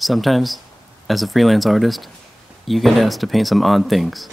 Sometimes, as a freelance artist, you get asked to paint some odd things.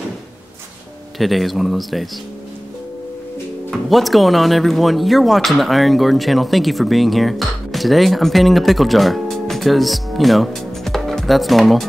Today is one of those days. What's going on, everyone? You're watching the Iron Gordon channel. Thank you for being here. Today, I'm painting a pickle jar because, you know, that's normal.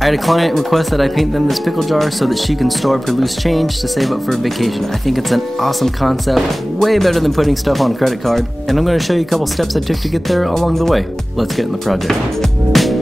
I had a client request that I paint them this pickle jar so that she can store up her loose change to save up for a vacation. I think it's an awesome concept, way better than putting stuff on a credit card, and I'm going to show you a couple steps I took to get there along the way. Let's get in the project.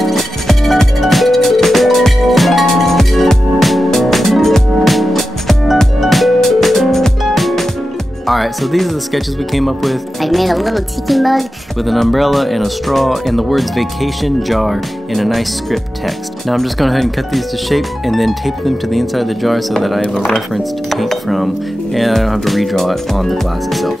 Alright, so these are the sketches we came up with I made a little tiki mug. with an umbrella and a straw and the words vacation jar in a nice script text. Now I'm just going to go ahead and cut these to shape and then tape them to the inside of the jar so that I have a reference to paint from and I don't have to redraw it on the glass itself.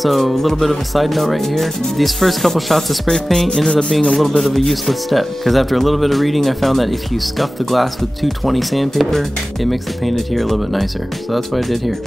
Also, a little bit of a side note right here. These first couple shots of spray paint ended up being a little bit of a useless step because after a little bit of reading I found that if you scuff the glass with 220 sandpaper, it makes the paint adhere a little bit nicer. So that's what I did here.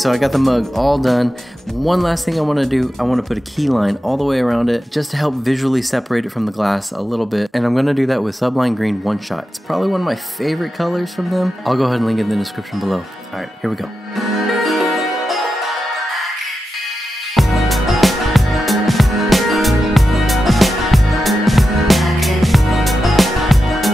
So I got the mug all done. One last thing I want to do, I want to put a key line all the way around it just to help visually separate it from the glass a little bit. And I'm to do that with Sublime Green One Shot. It's probably one of my favorite colors from them. I'll go ahead and link it in the description below. All right, here we go.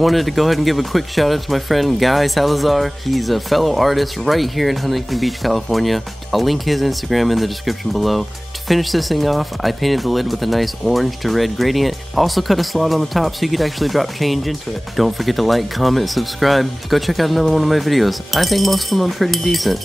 Wanted to go ahead and give a quick shout out to my friend Guy Salazar. He's a fellow artist right here in Huntington Beach, California. I'll link his Instagram in the description below. To finish this thing off, I painted the lid with a nice orange to red gradient. Also cut a slot on the top so you could actually drop change into it. Don't forget to like, comment, subscribe. Go check out another one of my videos. I think most of them are pretty decent,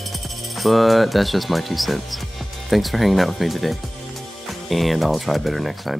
but that's just my two cents. Thanks for hanging out with me today, and I'll try better next time.